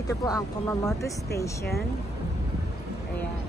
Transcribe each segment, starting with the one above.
Dito po ang Kumamoto Station. Ayan.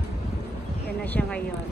Yan na siya ngayon.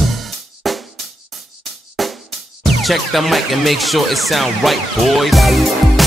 Check the mic and make sure it sound right, boys.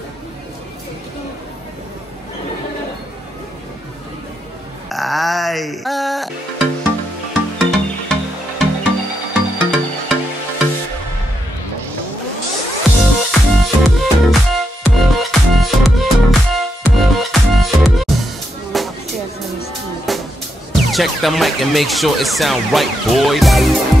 Accessories dito. Check the mic and make sure it sound right, boys.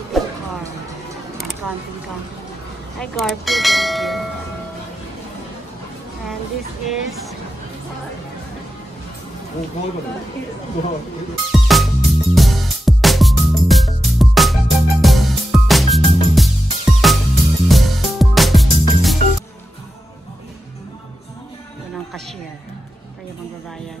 Magbabayad.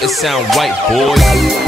It sound right, boys.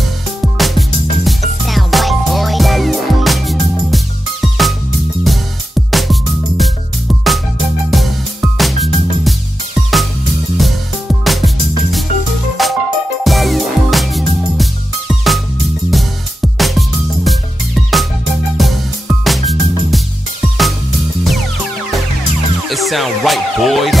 Sound right, boys.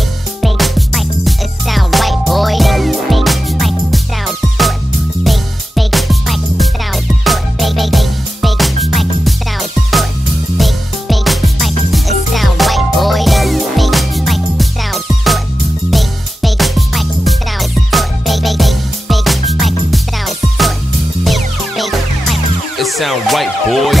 It sound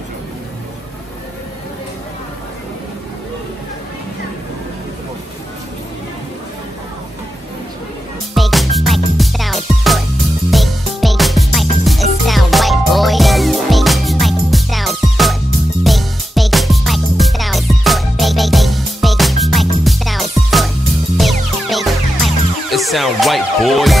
sound right, boys.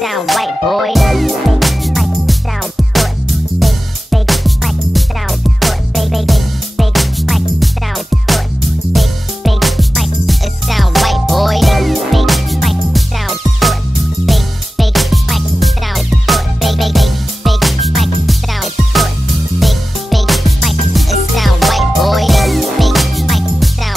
down white boy.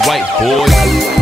White boys.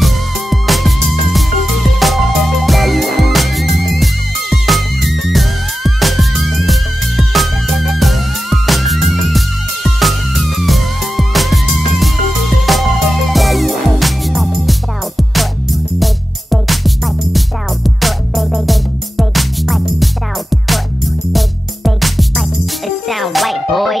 boy.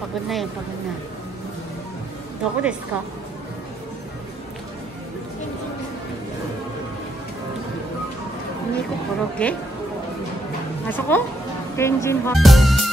Pagod na yung pagod na. Doko desu ka? Hindi ko kuroke. Eh. Masok ko? Tenjin Hotel.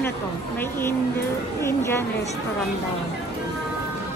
ano to, may Indo, Indian restaurant daw.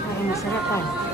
Ay, masarap ah.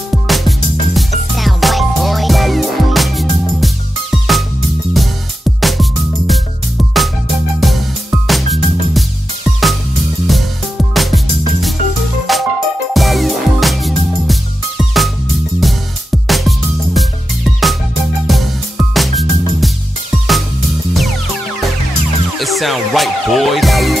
sound right, boys.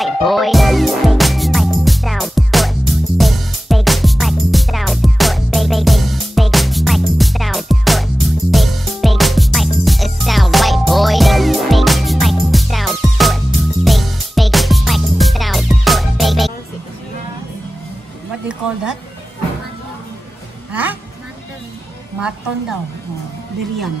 Oh, durian.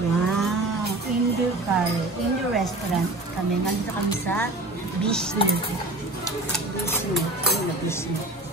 Wow! Indo curry. Indo restaurant kami. Nandito kami sa Bishnu. Bishnu. Bishnu? Ano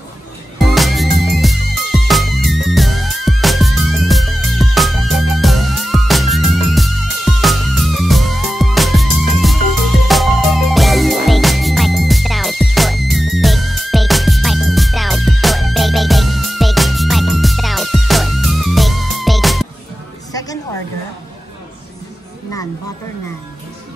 Naan, butter naan.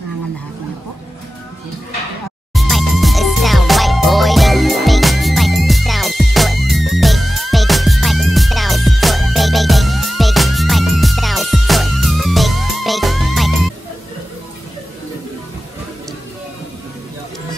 Nangangahat niyo po.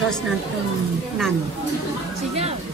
sauce ng nan.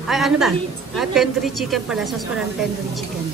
Ay, ano ba? Ah, tandoori chicken pala. Sauce pala ng tandoori chicken.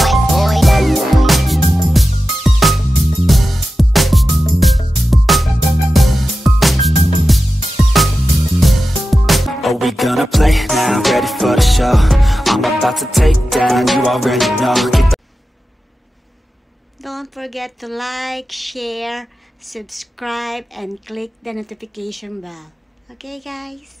Forget to like, share, subscribe, and click the notification bell. Okay, guys?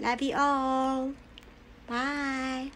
Love you all. Bye.